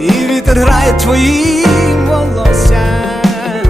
і вітер грає твоїм волоссям,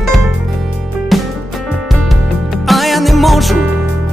а я не можу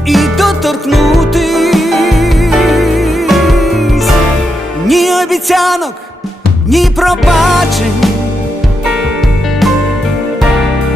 і доторкнутись ні обіцянок, ні пробачень.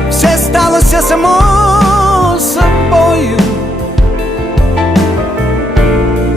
Все сталося само собою.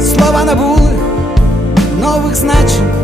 Слова набули нових значень.